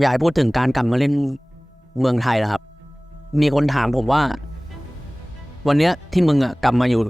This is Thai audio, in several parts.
อยากพูดถึงการกลับมาเล่นเมืองไทยนะครับ มีคนถามผมว่า วันเนี้ยที่มึงอะกลับมาอยู่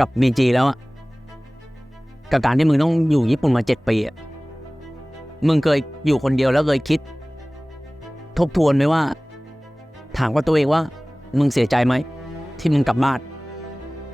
กับมีจีแล้วอะกับการที่มึงต้องอยู่ญี่ปุ่นมาเจ็ดปีอะมึงเคยอยู่คนเดียวแล้วเคยคิด ทบทวนไหมว่า ถามว่าตัวเองว่า มึงเสียใจไหม ที่มึงกลับบ้าน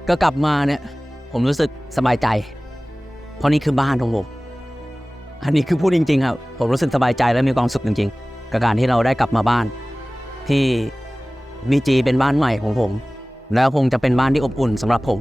ก็กลับมาเนี่ย ผมรู้สึกสบายใจ เพราะนี่คือบ้านของผม อันนี้คือพูดจริงๆครับผมรู้สึกสบายใจและมีความสุขจริงๆ กับการที่เราได้กลับมาบ้าน ที่บีจีเป็นบ้านใหม่ของผม แล้วคงจะเป็นบ้านที่อบอุ่นสำหรับผม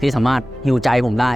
ที่สามารถฮิวใจผมได้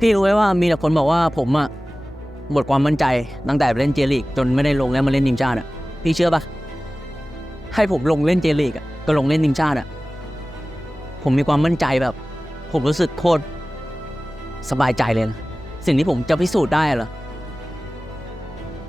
พี่รู้ไหมว่ามีแต่คนบอกว่าผมอะหมดความมั่นใจตั้งแต่เล่นเจลีกจนไม่ได้ลงแล้วมาเล่นทีมชาติอะพี่เชื่อปะให้ผมลงเล่นเจลีกอะก็ลงเล่นทีมชาติอะผมมีความมั่นใจแบบ ผมรู้สึกโคตรสบายใจเลยนะสิ่งที่ผมจะพิสูจน์ได้เหรอ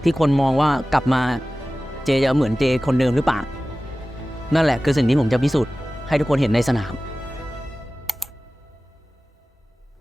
ที่คนมองว่ากลับมาเจจะเหมือนเจคนเดิมหรือเปล่า นั่นแหละคือสิ่งที่ผมจะพิสูจน์ให้ทุกคนเห็นในสนาม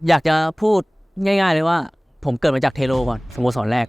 อยากจะพูดง่าย ๆ เลยว่า ผมเกิดมาจากเทโรก่อนสโมสรแรก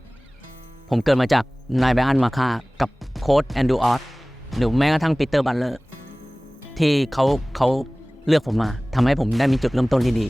ผมเกิดมาจากนายไบอันมาคากับโค้ชแอนดูออสหรือแม้กระทั่งปีเตอร์บันเลอร์ที่เขาเขาเลือกผมมาทำให้ผมได้มีจุดเริ่มต้นที่ดี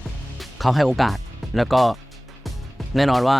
เขาให้โอกาสแล้วก็แน่นอนว่า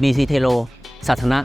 BC เทโลสัทนะ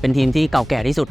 เป็นทีมที่เก่าแก่ที่สุด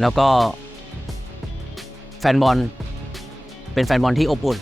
แล้วก็แฟนบอลเป็นแฟนบอลที่อบอุ่น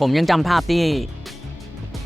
ผมยังจำภาพที่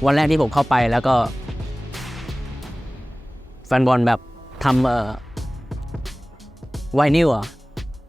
วันแรกที่ผมเข้าไปแล้วก็ แฟนบอลแบบทำเอ่อไวนิลเหรอ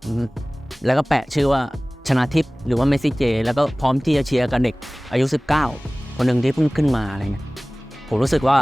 อืมแล้วก็แปะชื่อว่าชนะทิพย์หรือว่าเมสซี่เจ แล้วก็พร้อมที่จะเชียร์กับเด็กอายุ 19 คนหนึ่งที่เพิ่งขึ้นมาอะไรเงี้ย ผมรู้สึกว่า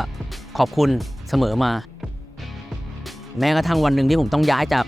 ขอบคุณเสมอมา แม้กระทั่งวันหนึ่งที่ผมต้องย้ายจาก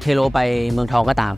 เทโลไปเมืองทองก็ตาม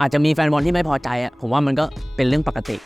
อาจจะมีแฟนบอลที่ไม่พอใจอะผมว่ามันก็เป็นเรื่องปกติ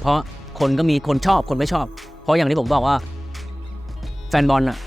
เพราะคนก็มีคนชอบคนไม่ชอบ เพราะอย่างที่ผมบอกว่า แฟนบอลอะ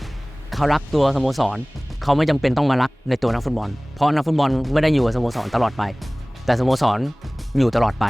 เขารักตัวสโมสร เขาไม่จำเป็นต้องมารักในตัวนักฟุตบอล เพราะนักฟุตบอลไม่ได้อยู่กับสโมสรตลอดไป แต่สโมสรอยู่ตลอดไป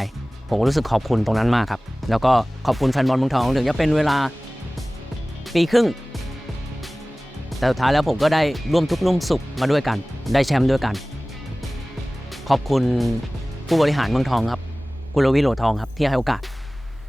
ผมก็รู้สึกขอบคุณตรงนั้นมากครับ แล้วก็ขอบคุณแฟนบอลเมืองทองถึงจะเป็นเวลาปีครึ่ง แต่สุดท้ายแล้วผมก็ได้ร่วมทุกข์ร่วมสุขมาด้วยกัน ได้แชมป์ด้วยกัน ขอบคุณผู้บริหารเมืองทองครับคุณรวิโรทองครับที่ให้โอกาส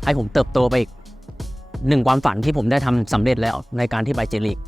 ให้ผมเติบโตไปอีกหนึ่งความฝันที่ผมได้ทำสำเร็จแล้วในการที่ไปเจลีก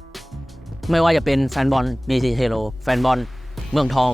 ไม่ว่าจะเป็นแฟนบอลบีซีเทโลแฟนบอลเมืองทอง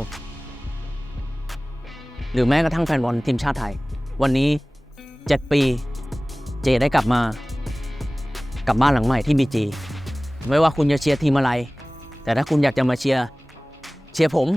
หรือแม้กระทั่งแฟนบอลทีมชาติไทย วันนี้ 7 ปีเจได้กลับมา กลับบ้านหลังใหม่ที่บีจีไม่ว่าคุณจะเชียร์ทีมอะไร แต่ถ้าคุณอยากจะมาเชียร์เชียร์ผม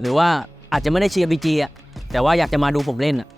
หรือว่าอาจจะไม่ได้เชียร์บีจีอะแต่ว่าอยากจะมาดูผมเล่นอะ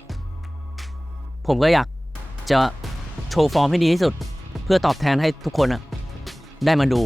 ผมก็อยากจะโชว์ฟอร์มให้ดีที่สุด เพื่อตอบแทนให้ทุกคนอะได้มาดู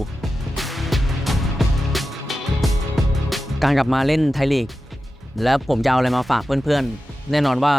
การกลับมาเล่นไทยลีก แล้วผมจะเอาอะไรมาฝากเพื่อนๆ แน่นอนว่า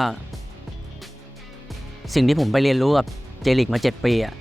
สิ่งที่ผมไปเรียนรู้กับเจลิกมา 7 ปีอะ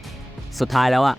สุดท้ายแล้วอะ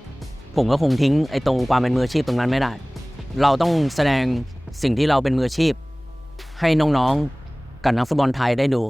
ผมก็คงทิ้งไอ้ตรงความเป็นมืออาชีพตรงนั้นไม่ได้ เราต้องแสดงสิ่งที่เราเป็นมืออาชีพ ให้น้องๆกับนักฟุตบอลไทยได้ดู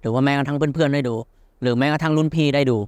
หรือว่าแม้กระทั่งเพื่อนๆได้ดู หรือแม้กระทั่งรุ่นพี่ได้ดู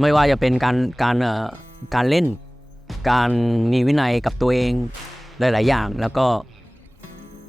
ไม่ว่าจะเป็นการการเอ่อการเล่น การมีวินัยกับตัวเองหลาย ๆ อย่าง แล้วก็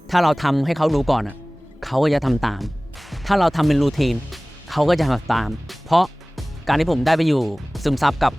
ถ้าเราทำให้เขาดูก่อนอะเขาก็จะทำตาม ถ้าเราทำเป็นรูทีน เขาก็จะทำตาม เพราะการที่ผมได้ไปอยู่ซึมซับกับ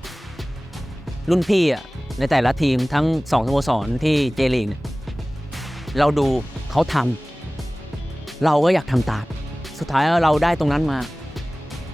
รุ่นพี่ในแต่ละทีมทั้งสองสโมสรที่เจลีกเนี่ยเราดูเขาทำเราก็อยากทำตามสุดท้ายเราได้ตรงนั้นมา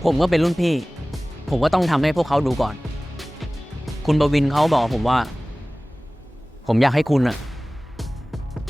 ผมก็เป็นรุ่นพี่ ผมก็ต้องทำให้พวกเขาดูก่อน คุณบวินเขาบอกผมว่า ผมอยากให้คุณอะ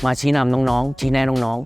มาชี้นำน้องๆชี้แนะน้อง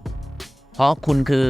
ๆเพราะคุณคือ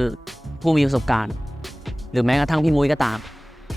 ผู้มีประสบการณ์ หรือแม้กระทั่งพี่มุ้ยก็ตาม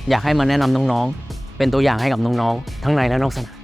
อยากให้มาแนะนำน้องๆ เป็นตัวอย่างให้กับน้องๆ ทั้งในและนอกสนาม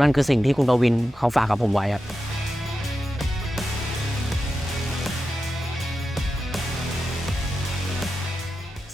นั่นคือสิ่งที่คุณประวินเขาฝากกับผมไว้ครับ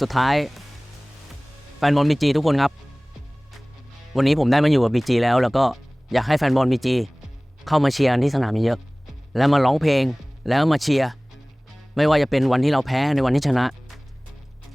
สุดท้ายแฟนบอลบีจีทุกคนครับ วันนี้ผมได้มาอยู่กับบีจีแล้ว แล้วก็อยากให้แฟนบอลบีจีเข้ามาเชียร์กันที่สนามเยอะ แล้วมาร้องเพลงแล้วมาเชียร์ไม่ว่าจะเป็นวันที่เราแพ้ในวันที่ชนะ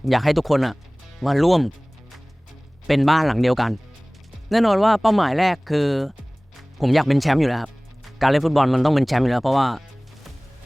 อยากให้ทุกคนอะมาร่วมเป็นบ้านหลังเดียวกัน แน่นอนว่าเป้าหมายแรกคือ ผมอยากเป็นแชมป์อยู่แล้วครับการเล่นฟุตบอลมันต้องเป็นแชมป์อยู่แล้ว เพราะว่า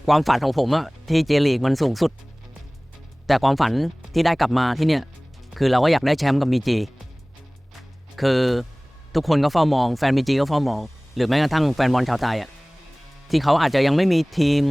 ความฝันของผมอะที่เจลีกมันสูงสุด แต่ความฝันที่ได้กลับมาที่เนี่ยคือเราก็อยากได้แชมป์กับบีจีคือทุกคนก็เฝ้ามองแฟนบีจีก็เฝ้ามอง หรือแม้กระทั่งแฟนบอลชาวไทยอะที่เขาอาจจะยังไม่มีทีม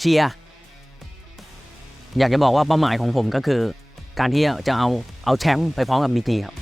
เชียร์อยากจะบอกว่าเป้าหมายของผมก็คือ การที่จะเอาเอาแชมป์ไปพร้อมกับมีจีครับ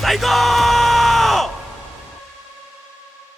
ใส่กอ